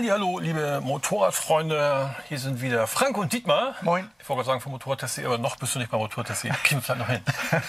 Hallo, liebe Motorradfreunde. Hier sind wieder Frank und Dietmar. Moin. Ich wollte gerade sagen von Motortessie, aber noch bist du nicht bei Motortessie. Kriegen wir vielleicht noch hin.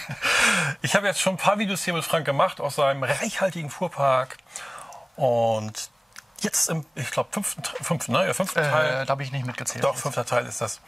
Ich habe jetzt schon ein paar Videos hier mit Frank gemacht aus seinem reichhaltigen Fuhrpark. Und jetzt im, ich glaube, fünften, fünften, ne? ja, fünften Teil. Äh, da habe ich nicht mitgezählt. Doch, fünfter Teil ist das.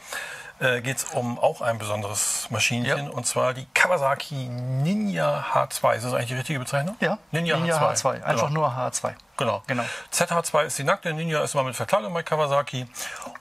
Äh, Geht es um auch ein besonderes Maschinchen. Ja. Und zwar die Kawasaki Ninja H2. Ist das eigentlich die richtige Bezeichnung? Ja, Ninja, H2. Einfach genau. nur H2. Genau. Genau. ZH2 ist die nackte, Ninja ist immer mit Verkleidung bei Kawasaki.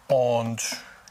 Und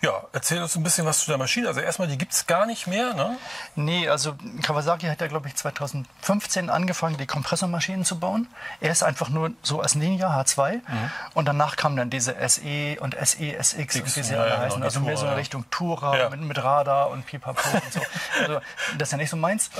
ja, erzähl uns ein bisschen was zu der Maschine. Also erstmal, die gibt es gar nicht mehr, ne? Nee, also Kawasaki hat ja, glaube ich, 2015 angefangen, die Kompressormaschinen zu bauen. Erst einfach nur so als Ninja H2 Mhm. und danach kamen dann diese SE und SE, SX und wie sie ja, alle ja, genau, heißen. die Also mehr so in. Richtung Tourer Ja. mit, mit Radar und Pipapo und so. Also das ist ja nicht so meins.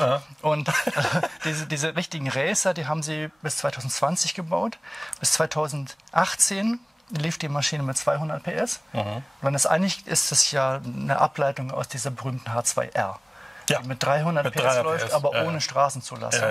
Und äh, diese, diese richtigen Racer, die haben sie bis 2020 gebaut. Bis 2018 lief die Maschine mit 200 PS. Mhm. Und ist eigentlich ist es ja eine Ableitung aus dieser berühmten H2R. Ja. Die mit 300 Mit PS 300 läuft, PS, aber ja, ohne ja. Straßenzulassung.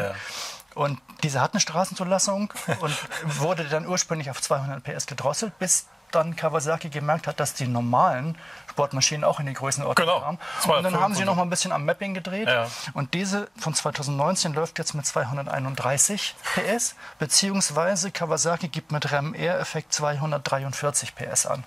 Und diese hat eine Straßenzulassung und wurde dann ursprünglich auf 200 PS gedrosselt, bis dann Kawasaki gemerkt hat, dass die normalen Sportmaschinen auch in die Größenordnung Genau. kamen. 205 Und dann haben sie noch mal ein bisschen am Mapping gedreht. Ja. Und diese von 2019 läuft jetzt mit 231 PS, beziehungsweise Kawasaki gibt mit RAM-Air-Effekt 243 PS an.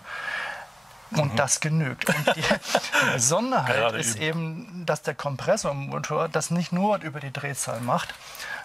Und das genügt. Und die, die Besonderheit Mhm. Gerade ist üben. eben, dass der Kompressormotor das nicht nur über die Drehzahl macht,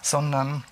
sondern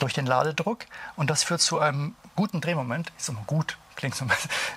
durch den Ladedruck. Und das führt zu einem guten Drehmoment. Sag mal gut, klingt so.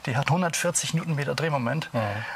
Die hat 140 Newtonmeter Drehmoment.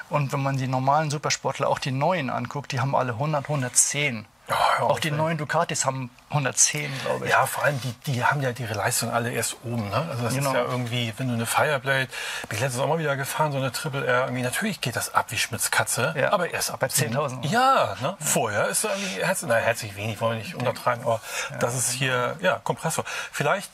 Und wenn man die normalen Supersportler, auch die neuen anguckt, die haben alle 100, 110. Ja, hör auch die neuen Ducatis haben 110, glaube ich. Ja, vor allem, die, die haben ja ihre Leistung alle erst oben. Ne? Also das Genau. ist ja irgendwie, wenn du eine Fireblade, bin ich letztes auch mal wieder gefahren, so eine Triple R, irgendwie, natürlich geht das ab wie Schmitz Katze, Ja. aber erst ab Bei 10.000 Ja, ne? vorher ist irgendwie, herzlich, na, herzlich wenig, wollen wir nicht untertreiben, aber das ist hier, ja, Kompressor. Vielleicht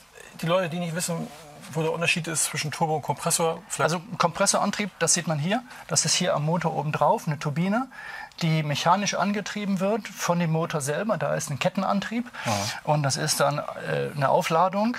die Leute, die nicht wissen, wo der Unterschied ist zwischen Turbo und Kompressor, Also Kompressorantrieb, das sieht man hier. Das ist hier am Motor oben drauf, eine Turbine, die mechanisch angetrieben wird von dem Motor selber. Da ist ein Kettenantrieb und das ist dann äh, eine Aufladung,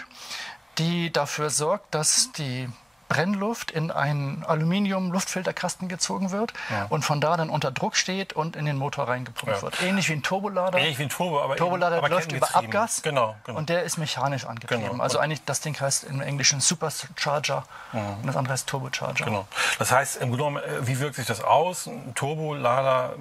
die dafür sorgt, dass die Brennluft in einen Aluminium-Luftfilterkasten gezogen wird und von da dann unter Druck steht und in den Motor reingepumpt Ja. wird. Ähnlich wie ein Turbolader. ähnlich wie ein Turbo, aber, Turbolader aber läuft über. Abgas Genau, genau. und der ist mechanisch angetrieben. Genau. Also eigentlich das Ding heißt im Englischen Supercharger und das andere heißt Turbocharger. Genau. Das heißt, im Grunde genommen, äh, wie wirkt sich das aus? Ein Turbolader,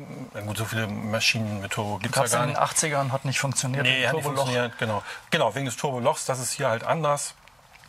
gut, so viele Maschinen mit Turbo gibt es ja gar in den nicht. 80ern, hat nicht funktioniert. Nee, hat nicht funktioniert, genau. Genau, wegen des Turbolochs, das ist hier halt anders.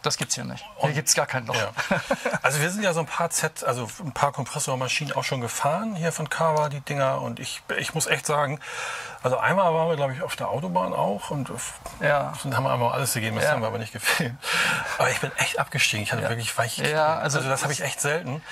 Das gibt es hier nicht. Hier gibt es gar kein Loch. Ja. Also wir sind ja so ein paar Z, also ein paar Kompressormaschinen auch schon gefahren hier von Kawa, die Dinger. Und ich, ich muss echt sagen, also einmal waren wir, glaube ich, auf der Autobahn auch und Ja. haben wir einmal alles gegeben, das Ja. haben wir aber nicht gefilmt. Aber ich bin echt abgestiegen. Ich hatte wirklich weiche Knie. Ja, also- das habe ich echt selten.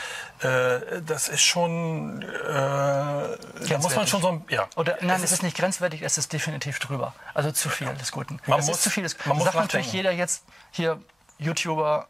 Äh, das ist schon, äh, da muss man schon so ein, ja. Oder nein, Es ist nicht grenzwertig, es ist definitiv drüber. Also zu viel des Guten. Man es muss- ist zu viel des man muss Sagt natürlich jeder jetzt hier YouTuber.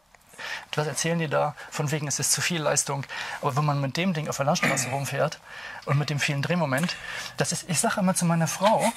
Was erzählen die da? Von wegen, es ist zu viel Leistung. Aber wenn man mit dem Ding auf der Landstraße rumfährt und mit dem vielen Drehmoment, das ist, ich sage immer zu meiner Frau,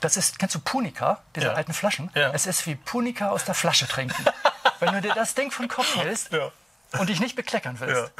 das ist, kennst du Punika, diese Ja. alten Flaschen? Ja. Es ist wie Punika aus der Flasche trinken. wenn du dir das Ding vom Kopf hältst Ja. und dich nicht bekleckern willst.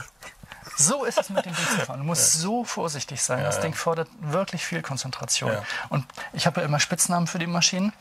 So ist es mit dem Ding zu fahren. Du musst so vorsichtig sein. das. Ding fordert wirklich viel Konzentration. Und ich habe ja immer Spitznamen für die Maschinen.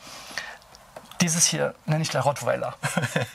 Dieses hier nenne ich der Rottweiler.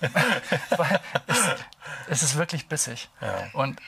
Weil es, es ist wirklich bissig. Und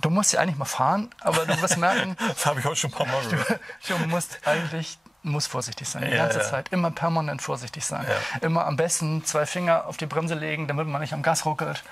du musst ja eigentlich mal fahren, aber du wirst merken, Das habe ich heute schon ein paar Mal gehört. du musst eigentlich musst vorsichtig sein. Die Ja, ganze ja. Zeit. Immer permanent vorsichtig sein. Immer am besten zwei Finger auf die Bremse legen, damit man nicht am Gas ruckelt.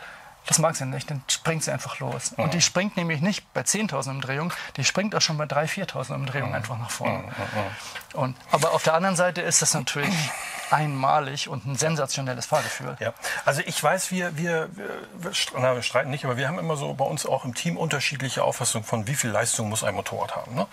Das mag sie nicht, dann springt sie einfach los. Und die springt nämlich nicht bei 10.000 Umdrehungen, die springt auch schon bei 3.000, 4.000 Umdrehungen einfach nach vorne. Und, aber auf der anderen Seite ist das natürlich einmalig und ein sensationelles Fahrgefühl. Ja, also ich weiß, wir, wir, wir, na, wir streiten nicht, aber wir haben immer so bei uns auch im Team unterschiedliche Auffassungen von, wie viel Leistung muss ein Motorrad haben. Ne?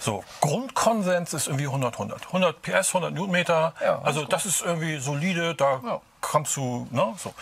So, Grundkonsens ist irgendwie 100, 100. 100 PS, 100 Newtonmeter. Ja, also das ist irgendwie solide, da Ja. kommst du, ne, so.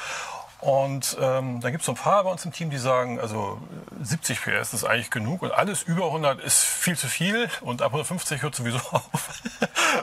Und ähm, dann gibt es so ein paar bei uns im Team, die sagen, also äh, 70 PS ist eigentlich genug und alles über 100 ist viel zu viel und ab 150 hört sowieso auf.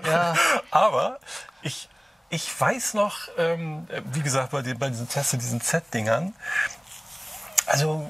Ja. Aber ich, ich weiß noch, ähm, wie gesagt, bei, den, bei diesen Tests, diesen Z-Dingern, also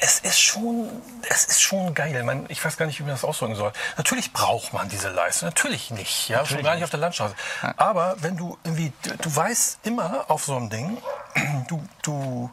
es ist schon, es ist schon geil. Man, ich weiß gar nicht, wie man das ausdrücken soll. Natürlich braucht man diese Leistung, natürlich nicht, ja, schon gar nicht auf der Landstraße. Aber wenn du irgendwie, du, du weißt immer auf so einem Ding, du, du,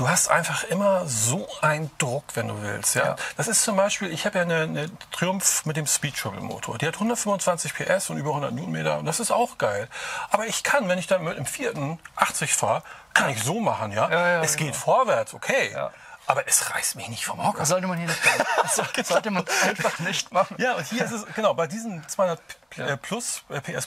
du hast einfach immer so einen Druck, wenn du willst. Ja? Ja. Das ist zum Beispiel, ich habe ja eine, eine Triumph mit dem Speed Trouble Motor. Die hat 125 PS und über 100 Newtonmeter und das ist auch geil. Aber ich kann, wenn ich dann mit dem vierten 80 fahre, kann ich so machen, ja. Ja, ja, es genau. geht vorwärts, okay. Ja. Aber es reißt mich nicht vom Hocker. Das sollte man hier nicht machen. Das sollte- man einfach nicht machen. Ja, und hier ist es, genau, bei diesen 200 P- äh, plus, äh, PS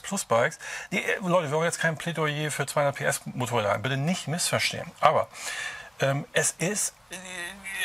Plus Bikes, die, äh, Leute, wir wollen jetzt kein Plädoyer für 200 PS Motorräder ein, bitte nicht missverstehen. Aber ähm, es ist, äh,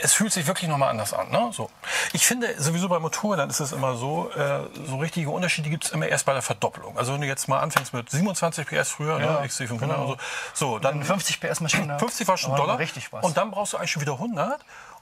es fühlt sich wirklich nochmal anders an. Ne? So. Ich finde, sowieso bei Motorrädern ist es immer so, äh, so richtige Unterschiede gibt es immer erst bei der Verdopplung. Also wenn du jetzt mal anfängst mit 27 PS früher, Ja, ne, XC500 genau. und so, so, dann Eine 50 PS Maschine. 50 war schon Dollar. Richtig was. Und dann brauchst du eigentlich schon wieder 100.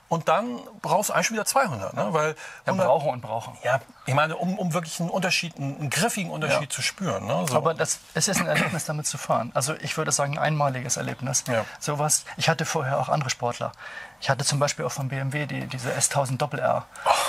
Und dann brauchst du eigentlich schon wieder 200. Ne? Weil ja, 100 brauchen und brauchen. ja, ich meine, um, um wirklich einen Unterschied, einen, einen griffigen Unterschied Ja. zu spüren. Ne? So. Aber das, es ist ein Erlebnis, damit zu fahren. Also ich würde sagen, ein einmaliges Erlebnis. Ja. Sowas. Ich hatte vorher auch andere Sportler. Ich hatte zum Beispiel auch von BMW die, diese S1000 Doppel R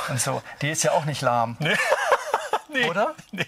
und so. Die ist ja auch nicht lahm, nee. nee. oder? Nee.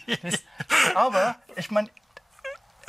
Aber ich meine,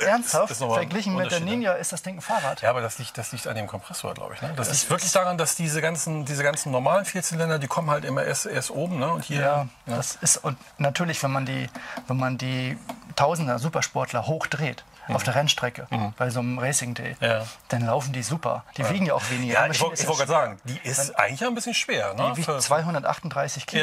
ernsthaft, verglichen mit der Unterschied, Ninja ist das Ding ein Fahrrad. Ja, aber das liegt, das liegt an dem Kompressor, glaube ich. Ne? Das, liegt wirklich daran, dass diese ganzen, diese ganzen normalen Vierzylinder, die kommen halt immer erst, erst oben. Ne? Und hier, Ja, das ist und natürlich, wenn man die, wenn man die Tausender Supersportler hochdreht auf der Rennstrecke bei so einem Racing Day, Mhm. Ja. dann laufen die super. Die wiegen ja auch weniger. ja, Die ich wollte ja wollte gerade sagen, die ist eigentlich ja ein bisschen schwer. Ne? Die wiegt Für- 238 Kilo,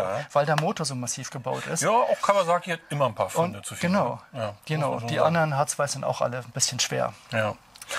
Ja. weil der Motor so massiv gebaut ist. ja, auch Kawasaki hat immer ein paar Funde und zu viel. genau, ne? Ja, genau. man Die sagen. anderen H2 sind auch alle ein bisschen schwer. Ja.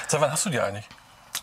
Seit wann hast du die eigentlich?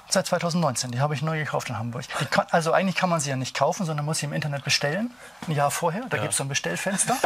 Seit 2019, die habe ich neu gekauft in Hamburg. Die kann, also eigentlich kann man sie ja nicht kaufen, sondern muss sie im Internet bestellen, ein Jahr vorher. Da gibt es so ein Bestellfenster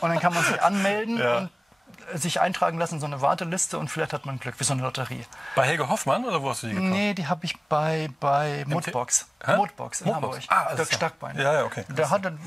und dann kann man sich anmelden Ja. und sich eintragen lassen so eine Warteliste und vielleicht hat man Glück, wie so eine Lotterie. Bei Helge Hoffmann oder wo hast du die gekauft? Nee, die habe ich bei, bei Modbox. Hä? Modbox in. Hamburg. Ah, alles Dirk klar. Starkbein. Ja, ja, okay. Der hatte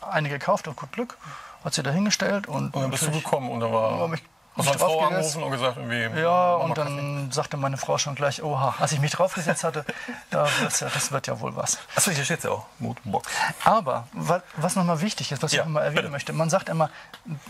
eine gekauft und gut Glück, hat sie da hingestellt und, Und dann bist du gekommen und da war. Du eine Frau angerufen und gesagt, irgendwie. Ja, und Kaffee. dann sagte meine Frau schon gleich, oha, als ich mich draufgesetzt hatte, da wird's ja, das wird ja wohl was. Achso, hier steht ja auch. Moodbox. Aber wa- was nochmal wichtig ist, was Ja, ich nochmal erwähnen bitte. möchte, man sagt immer,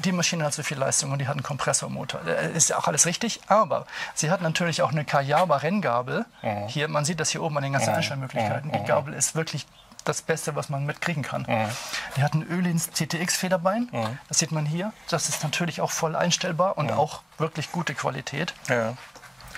die Maschine hat so viel Leistung und die hat einen Kompressormotor. Äh, Ist ja auch alles richtig, aber sie hat natürlich auch eine Kayaba Renngabel. Mhm. Hier, man sieht das hier oben an den ganzen Einstellmöglichkeiten. Die Gabel ist wirklich das Beste, was man mitkriegen kann. Mhm. Die hat ein Ölins TTX-Federbein. Das sieht man hier. Das ist natürlich auch voll einstellbar und auch wirklich gute Qualität. Ja.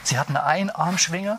Sie hat eine Einarmschwinge.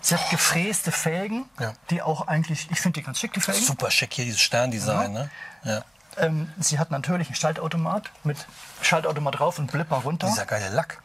Sie hat gefräste Felgen, Ja. die auch eigentlich, ich finde die ganz schick, die Felgen. Super schick hier, dieses Sterndesign, ne? Ja. Ähm, sie hat natürlich einen Schaltautomat mit Schaltautomat drauf und Blipper runter. Dieser geile Lack.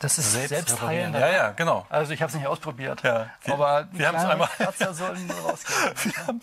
Das ist Selbst selbstheilender. Ja, ja, genau. Also ich habe es nicht ausprobiert. Ja, wir- aber wir haben's kleine einmal- sollen. Wir haben,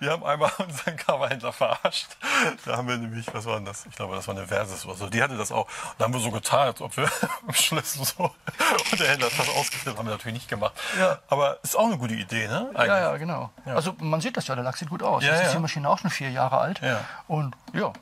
wir haben einmal unseren Coverhändler verarscht. Da haben wir nämlich, was war denn das? Ich glaube, das war eine Versus oder so. Die hatte das auch. Da haben wir so getan, als ob wir am Schlüssel so. Und der Händler hat das ausgestellt, haben wir natürlich nicht gemacht. Ja. Aber ist auch eine gute Idee, ne? Eigentlich. Ja, ja, genau. Also man sieht das ja, der Lack sieht gut aus. Ja, ja. ist die Maschine auch schon vier Jahre alt. Ja. Und ja,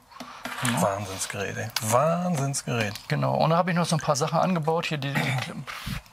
Wahnsinnsgerät, ey. Wahnsinnsgerät. Genau, und da habe ich noch so ein paar Sachen angebaut. Hier die, die Kle-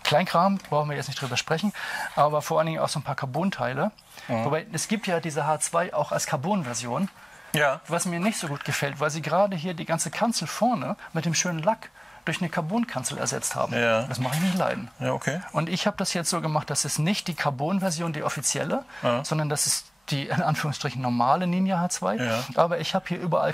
Kleinkram, brauchen wir jetzt nicht drüber sprechen, aber vor allen Dingen auch so ein paar Carbonteile. Wobei es gibt ja diese H2 auch als Carbon-Version, Ja. was mir nicht so gut gefällt, weil sie gerade hier die ganze Kanzel vorne mit dem schönen Lack durch eine Carbonkanzel ersetzt haben. Ja. Das mache ich nicht leiden. Ja, okay. Und ich habe das jetzt so gemacht, das ist nicht die Carbon-Version, die offizielle, sondern das ist die in Anführungsstrichen normale Ninja H2. Ja. Aber ich habe hier überall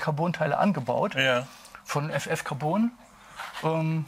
Carbonteile angebaut Ja. von FF Carbon. Ähm,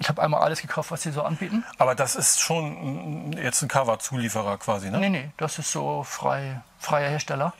ich habe einmal alles gekauft, was sie so anbieten. Aber das ist schon jetzt ein Cover-Zulieferer quasi, ne? Nee, nee, das ist so frei, freier Hersteller.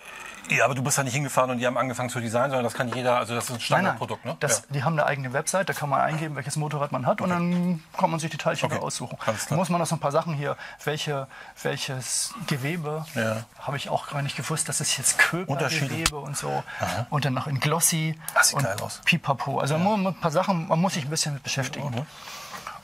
Ja, aber du bist da nicht hingefahren und die haben angefangen zu designen, sondern das kann jeder, also das ist ein Standardprodukt, ne? Das, ja. Die haben eine eigene Website, da kann man eingeben, welches Motorrad man hat und dann kann man sich die Teilchen Okay, aussuchen. Da muss man noch so ein paar Sachen hier, welche, welches Gewebe, Ja. habe ich auch gar nicht gewusst, das ist jetzt. Köpergewebe und so. Und dann noch in Glossy Ah, sieht und geil aus. Pipapo. Also muss ein paar Sachen, man muss sich ein bisschen mit beschäftigen. Mhm.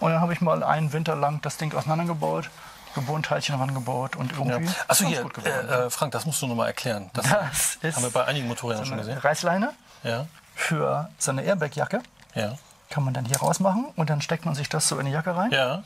Und dann habe ich mal einen Winter lang das Ding auseinandergebaut, Carbon-Teilchen rangebaut und irgendwie Achso, ganz hier, gut geworden. äh, äh, Frank, das musst du noch mal erklären. Das, Das ist haben wir bei einigen Motorrädern schon eine gesehen. Reißleine Ja, für so eine Airbag-Jacke. ja, Kann man dann hier rausmachen und dann steckt man sich das so in die Jacke rein. ja.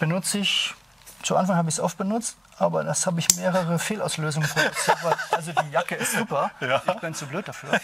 Benutze ich, zu Anfang habe ich es oft benutzt, aber das habe ich mehrere Fehlauslösungen produziert. Also die Jacke ist super, Ja. ich bin zu blöd dafür.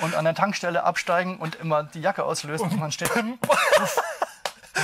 Und an der Tankstelle absteigen und immer die Jacke auslösen und man steht...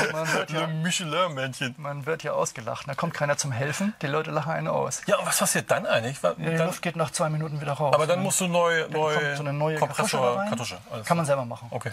Man, wird ja, Michelin-Männchen. man wird ja ausgelacht. Da kommt keiner zum Helfen, die Leute lachen einen aus. Ja, und was passiert dann eigentlich? Wa- Die Dann, Luft geht nach zwei Minuten wieder raus. aber dann musst du neu, Dann neu, kommt so eine neue Kompressor, Kartusche. Alles Kann man selber machen. Okay.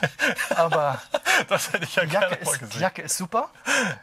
Aber Das hätte ich ja Jacke, gerne mal ist. Jacke ist super.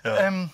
Ähm,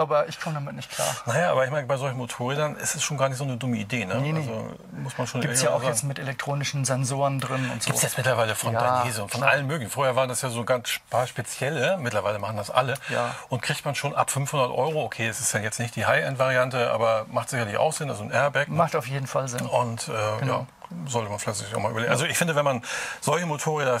aber ich komme damit nicht klar. Naja, aber ich meine, bei solchen Motorrädern ist es schon gar nicht so eine dumme Idee. Ne? Nee, nee. Also muss man schon Gibt es ja auch jetzt mit elektronischen Sensoren drin und so. Gibt es jetzt mittlerweile von Ja, Dainese und von allen möglichen. Vorher waren das ja so ganz paar spezielle, mittlerweile machen das alle. Ja. Und kriegt man schon ab 500 Euro, okay, es ist ja jetzt nicht die High-End-Variante, aber macht sicherlich auch Sinn, also ein Airbag. Macht auf jeden Fall Sinn. Und äh, Genau. ja, sollte man vielleicht sich auch mal überlegen. Also ich finde, wenn man solche Motorräder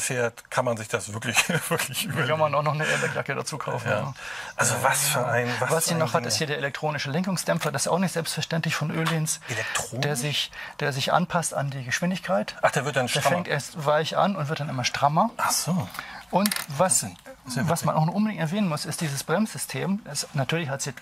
fährt, kann man sich das wirklich, wirklich Da überlegen. kann man auch noch eine Airbag-Jacke dazu kaufen. Ja. Ja. Also was für ein... Was für sie noch hat, ist hier der elektronische Lenkungsdämpfer. Das ist auch nicht selbstverständlich von Ölins. Elektronisch? Der sich, der sich anpasst an die Geschwindigkeit. Ach, der wird dann Der strammer. fängt erst weich an und wird dann immer strammer. Ach so. Und was, was man auch noch unbedingt erwähnen muss, ist dieses Bremssystem. Es, natürlich hat sie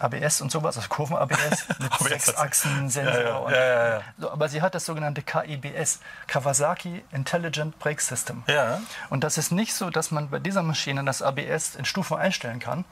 ABS und sowas, also Kurven-ABS mit ABS sechs Achsen, Sensor. Ja, ja, ja. So, aber sie hat das sogenannte KIBS, Kawasaki Intelligent Brake System. Ja. Und das ist nicht so, dass man bei dieser Maschine das ABS in Stufen einstellen kann.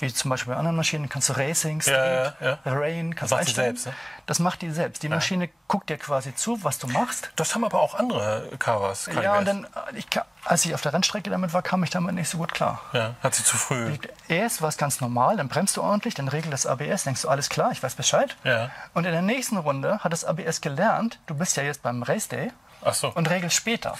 Wie zum Beispiel bei anderen Maschinen kannst du Racing, Street, ja, ja. Rain, kannst Das du einstellen. selbst, ne? Das macht die selbst. Die Maschine guckt dir quasi zu, was du machst. Das haben aber auch andere Kawas. Ja, und dann, äh, ich, als ich auf der Rennstrecke damit war, kam ich damit nicht so gut klar. ja, hat sie zu früh. Erst war es ganz normal, dann bremst du ordentlich, dann regelt das ABS, denkst du, alles klar, ich weiß Bescheid. Ja. Und in der nächsten Runde hat das ABS gelernt, du bist ja jetzt beim Race Day so. und regelst später.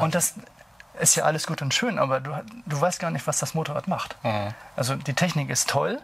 Und das ist ja alles gut und schön, aber du, du weißt gar nicht, was das Motorrad macht. Also die Technik ist toll,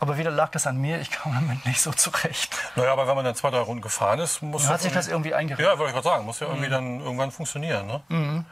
aber wieder lag das an mir, ich kam damit nicht so zurecht. Naja, aber wenn man dann zwei, drei Runden gefahren ist, muss Hat sich das irgendwie eingerichtet? Ja, wollte ich gerade sagen, muss ja irgendwie dann irgendwann funktionieren. Ne?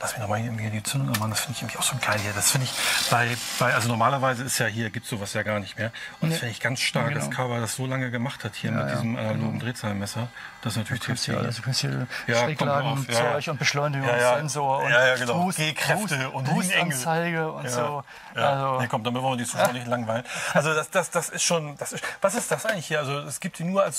Lass mich nochmal hier die Zündung machen, das finde ich irgendwie auch so geil hier. Das finde ich bei, bei, also normalerweise ist ja hier, gibt es sowas ja gar nicht mehr. Und das finde ich ganz stark, dass Genau. Kawa das so lange gemacht hat hier mit diesem analogen Drehzahlmesser. Das ist natürlich Kannst hier, also du kannst hier Ja, Schräglagen, ja, Zeug ja. und Beschleunigungssensor und Ja, ja, genau. Boost, Boost, und Boostanzeige und so. Ja. Also, nee, komm, damit wollen wir die Zuschauer nicht langweilen. Also das, das, das ist schon, das ist, was ist das eigentlich hier? Also es gibt die nur als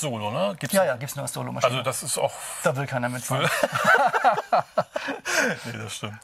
Solo, ne? Gibt's, ja, ja, gibt es nur als Solo-Maschine. Also das ist auch, da will keiner mitfahren. nee, das stimmt.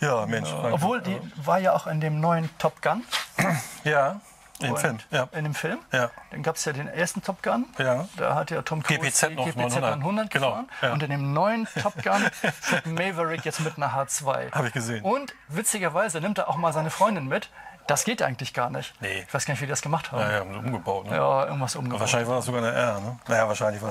Ja, Mensch. Frank. Obwohl, die war ja auch in dem neuen Top Gun. Ja, im Und Film, ja. In dem Film. Ja. Dann gab es ja den ersten Top Gun. Ja. Da hat ja Tom Cruise die noch PPZ 900. 900 Genau, gefahren. ja. Und in dem neuen Top Gun fährt Maverick jetzt mit einer H2. Hab ich gesehen. Und witzigerweise nimmt er auch mal seine Freundin mit. Das geht eigentlich gar nicht. Nee. Ich weiß gar nicht, wie die das gemacht haben. Ja, ja, umgebaut, ne? Ja, irgendwas umgebaut. Wahrscheinlich war das sogar eine R, ne? Naja, wahrscheinlich war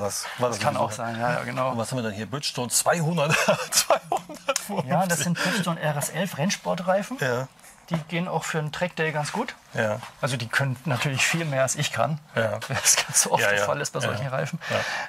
das. War das Das kann auch sein, ja, ja, genau. Und was haben wir denn hier? Bridgestone 200, 250. Ja, das sind Bridgestone RS11 Rennsportreifen. Ja, Die gehen auch für einen Trackday ganz gut. ja. Also die können natürlich viel mehr als ich kann. Ja. Das ganz oft Ja, der ja. Fall ist bei solchen Reifen.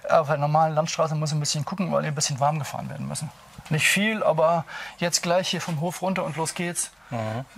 Aber bei normalen Landstraßen muss ein bisschen gucken, weil die ein bisschen warm gefahren werden müssen. Nicht viel, aber jetzt gleich hier vom Hof runter und los geht's.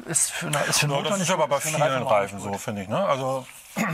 Ist für eine, ist für einen Motor das nicht ist aber bei ist vielen Reifen auch so, finde ich. Ne? Also,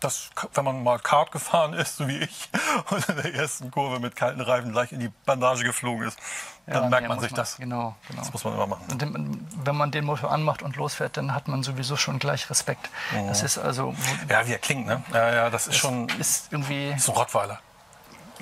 das, wenn man mal Kart gefahren ist, so wie ich, und in der ersten Kurve mit kalten Reifen gleich in die Bandage geflogen ist, dann Ja, merkt nee, man sich das. Genau, genau. Das muss man immer machen. Und den- wenn man den Motor anmacht und losfährt, dann hat man sowieso schon gleich Respekt. Das ist also Ja, wie er klingt, ne? Ja, ja, das ist schon ist irgendwie so ein Rottweiler.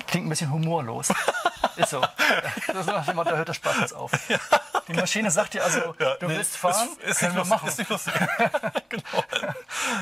klingt ein bisschen humorlos. ist so. Das ist nach dem Motto, da hört der Spaß jetzt auf. Die Maschine sagt dir also, du nee, willst fahren, ist, ist, können wir machen. ist nicht lustig. genau.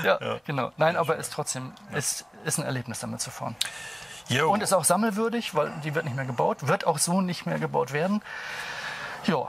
Ja, genau. Nein, aber ist trotzdem ist, ist ein Erlebnis, damit zu fahren. Jo. Und ist auch sammelwürdig, weil die wird nicht mehr gebaut, wird auch so nicht mehr gebaut werden. Ja,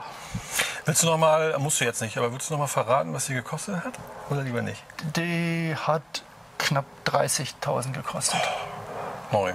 Willst du noch mal, musst du jetzt nicht, aber willst du noch mal verraten, was sie gekostet hat? Oder lieber nicht? die hat knapp 30.000 gekostet. Neu.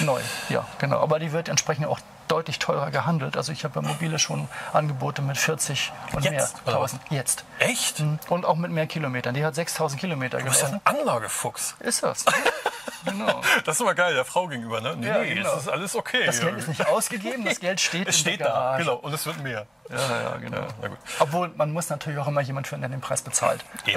Neu, ja, genau. Aber die wird entsprechend auch deutlich teurer gehandelt. Also ich habe bei Mobile schon Angebote mit 40 und Jetzt, mehr. 1000. Jetzt. Echt? Und auch mit mehr Kilometern. Die hat 6000 Kilometer Du bist gelaufen. ein Anlagefuchs. Ist das? Genau. Das ist immer geil, der Frau gegenüber, ne? Nee, Ja, genau. das ist alles okay. Das Geld ist nicht ausgegeben, das Geld steht es steht da, genau, und es wird mehr. Ja, ja, genau. Na gut. Obwohl, man muss natürlich auch immer jemand finden, der den Preis bezahlt. Eben.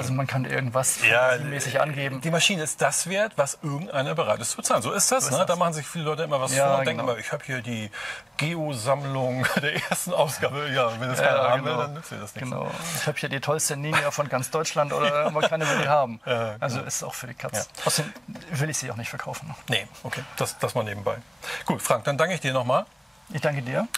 Also man kann irgendwas Ja, mäßig angeben. Die Maschine ist das wert, was irgendeiner bereit ist zu bezahlen. So ist das. ist ne? das. Da machen sich viele Leute immer was Ja, vor und denken genau. immer, ich habe hier die Geo-Sammlung der ersten Ausgabe. Ja, wenn das keiner Ja, haben will, genau. dann nützt dir das nichts. Genau. Ich habe hier die tollste Ninja von ganz Deutschland oder aber keiner will die haben. Ja, genau. Also ist auch für die Katz. Außerdem will ich sie auch nicht verkaufen. Nee, okay, das, das mal nebenbei. Gut, Frank, dann danke ich dir nochmal. Ich danke dir.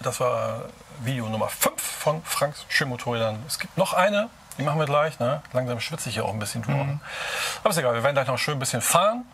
Das war Video Nummer 5 von Franks Schwimmmotorrädern. Es gibt noch eine, die machen wir gleich. Ne? Langsam schwitze ich hier auch ein bisschen. Mhm. Aber ist egal, wir werden gleich noch schön ein bisschen fahren.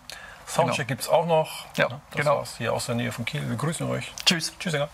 Soundcheck Genau. gibt es auch noch. Ja, Ne? Das genau. war's hier aus der Nähe von Kiel. Wir grüßen euch. Tschüss. Tschüss, Sänger.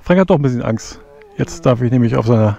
Frank hat doch ein bisschen Angst. Jetzt darf ich nämlich auf seiner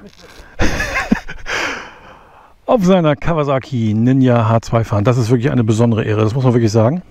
auf seiner Kawasaki Ninja H2 fahren. Das ist wirklich eine besondere Ehre, das muss man wirklich sagen.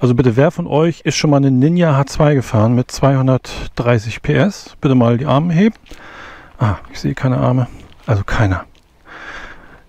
Also bitte, wer von euch ist schon mal eine Ninja H2 gefahren mit 230 PS? Bitte mal die Arme heben. Ah, ich sehe keine Arme. Also keiner.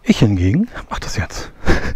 Ich hingegen mach das jetzt.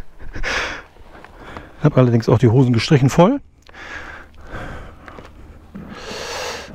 habe allerdings auch die Hosen gestrichen voll.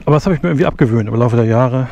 Aber das habe ich mir irgendwie abgewöhnt im Laufe der Jahre,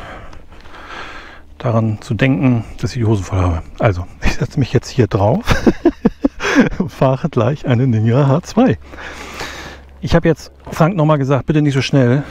daran zu denken, dass ich die Hosen voll habe. Also, ich setze mich jetzt hier drauf und fahre gleich eine Ninja H2. Ich habe jetzt Frank nochmal gesagt, bitte nicht so schnell,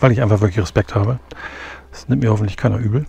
weil ich einfach wirklich Respekt habe. Das nimmt mir hoffentlich keiner übel.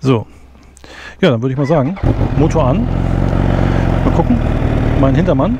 So, ja, dann würde ich mal sagen, Motor an. Mal gucken, mein Hintermann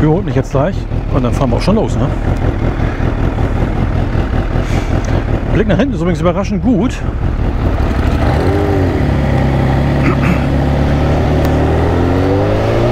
überholt mich jetzt gleich und dann fahren wir auch schon los. Ne? Blick nach hinten ist übrigens überraschend gut.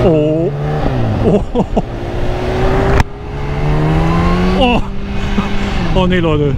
Oh. Oh. Oh. Oh nee, Leute.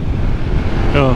Ja.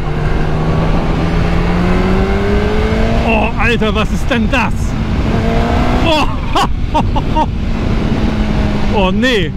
Oh, Alter, was ist denn das? Oh, oh nee.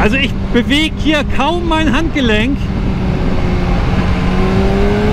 Also ich bewege hier kaum mein Handgelenk.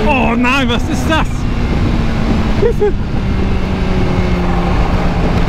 Oh nein, was ist das?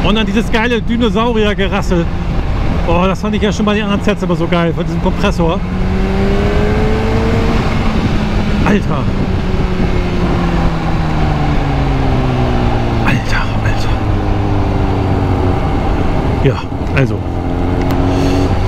Und dann dieses geile Dinosaurier-Gerassel. Oh, das fand ich ja schon bei den anderen Sets immer so geil, von diesem Kompressor. Alter, Alter. Ja, also.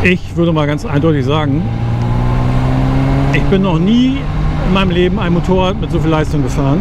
Ich würde mal ganz eindeutig sagen, ich bin noch nie in meinem Leben ein Motorrad mit so viel Leistung gefahren.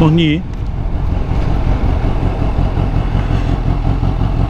Noch nie.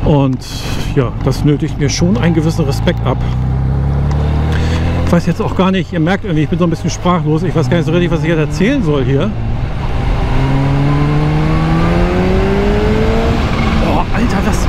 Und ja, das nötigt mir schon einen gewissen Respekt ab. Ich weiß jetzt auch gar nicht, ihr merkt irgendwie, ich bin so ein bisschen sprachlos. Ich weiß gar nicht so richtig, was ich jetzt erzählen soll hier. Oh, Alter, was,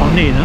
Oh nee, ne?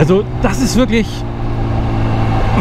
Also das ist wirklich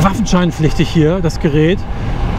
waffenscheinpflichtig hier, das Gerät.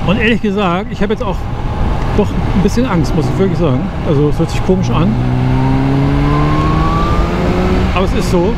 Und ehrlich gesagt, ich habe jetzt auch doch ein bisschen Angst, muss ich wirklich sagen. Also es hört sich komisch an. Aber es ist so.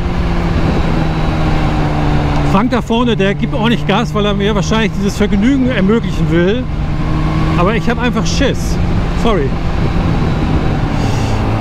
Frank da vorne, der gibt auch nicht Gas, weil er mir wahrscheinlich dieses Vergnügen ermöglichen will. Aber ich habe einfach Schiss. Sorry.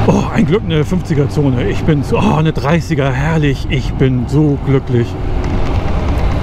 Oh, ein Glück eine 50er-Zone. Ich bin so, oh, eine 30er, herrlich. Ich bin so glücklich.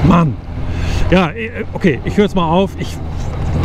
Mann. Ja, eh, okay, ich höre jetzt mal auf. Ich,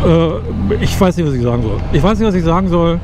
äh, ich weiß nicht, was ich sagen soll. Ich weiß nicht, was ich sagen soll.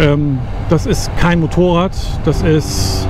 Ähm, das ist kein Motorrad. Das ist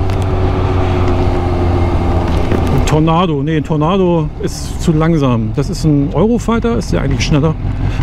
ein Tornado. Nee, ein Tornado ist zu langsam. Das ist ein Eurofighter. Ist ja eigentlich schneller.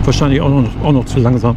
Wahrscheinlich auch noch, auch noch zu langsam.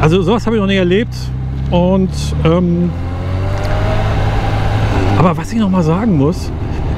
Also sowas habe ich noch nie erlebt. Und ähm, aber was ich noch mal sagen muss,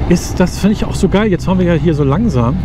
ist, das finde ich auch so geil. Jetzt fahren wir ja hier so langsam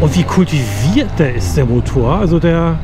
und wie kultiviert der ist der Motor. Also der,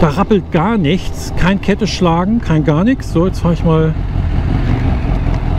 da rappelt gar nichts, kein Kette schlagen, kein gar nichts. So, jetzt fahre ich mal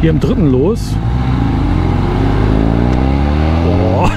hier im dritten los. Boah.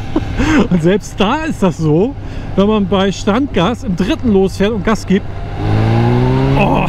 Und selbst da ist das so, wenn man bei Standgas im dritten losfährt und Gas gibt. Oh,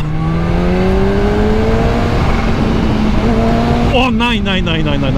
Oh nein, nein, nein, nein, nein,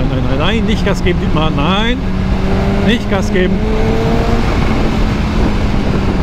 nein, nicht Gas geben, Dietmar, nein, nicht Gas geben,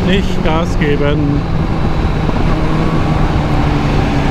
nicht Gas geben.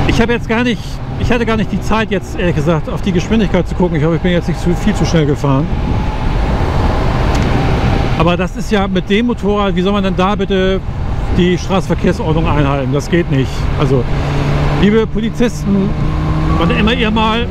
Ich habe jetzt gar nicht, ich hatte gar nicht die Zeit jetzt ehrlich gesagt auf die Geschwindigkeit zu gucken. Ich hoffe, ich bin jetzt nicht zu viel zu schnell gefahren. Aber das ist ja mit dem Motorrad, wie soll man denn da bitte die Straßenverkehrsordnung einhalten? Das geht nicht. Also, liebe Polizisten, wann immer ihr mal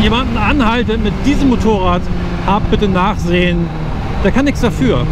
jemanden anhaltet mit diesem Motorrad, habt bitte Nachsehen. Der kann nichts dafür.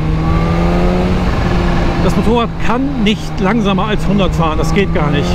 Das Motorrad kann nicht langsamer als 100 fahren. Das geht gar nicht.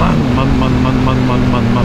Mann, Mann, Mann, Mann, Mann, Mann, Mann, Mann.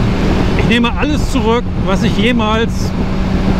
Ich nehme alles zurück, was ich jemals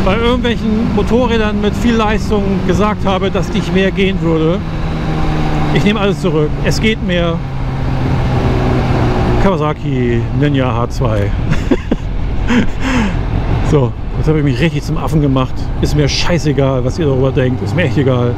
bei irgendwelchen Motorrädern mit viel Leistung gesagt habe, dass nicht mehr gehen würde. Ich nehme alles zurück. Es geht mehr. Kawasaki Ninja H2. so, jetzt habe ich mich richtig zum Affen gemacht. Ist mir scheißegal, was ihr darüber denkt. Ist mir echt egal.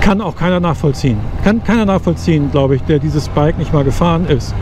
Kann auch keiner nachvollziehen. Kann keiner nachvollziehen, glaube ich, der dieses Bike nicht mal gefahren ist.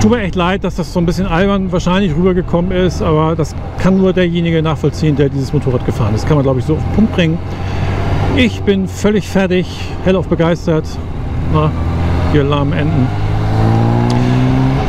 Tut mir echt leid, dass das so ein bisschen albern wahrscheinlich rübergekommen ist, aber das kann nur derjenige nachvollziehen, der dieses Motorrad gefahren ist. Kann man, glaube ich, so auf den Punkt bringen. Ich bin völlig fertig, hellauf begeistert. Na, die Alarm enden.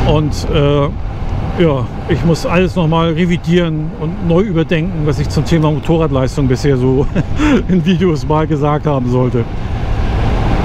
Und äh, ja, ich muss alles nochmal revidieren und neu überdenken, was ich zum Thema Motorradleistung bisher so in Videos mal gesagt haben sollte.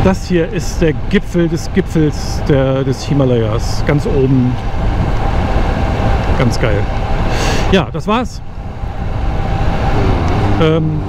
Das hier ist der Gipfel des Gipfels der, des Himalayas. Ganz oben. Ganz geil. Ja, das war's. Ähm,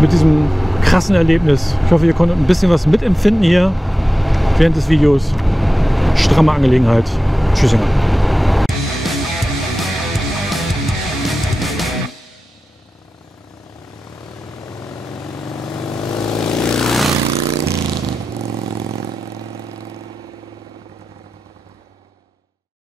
mit diesem krassen Erlebnis. Ich hoffe, ihr konntet ein bisschen was mitempfinden hier während des Videos. Stramme Angelegenheit. Tschüss.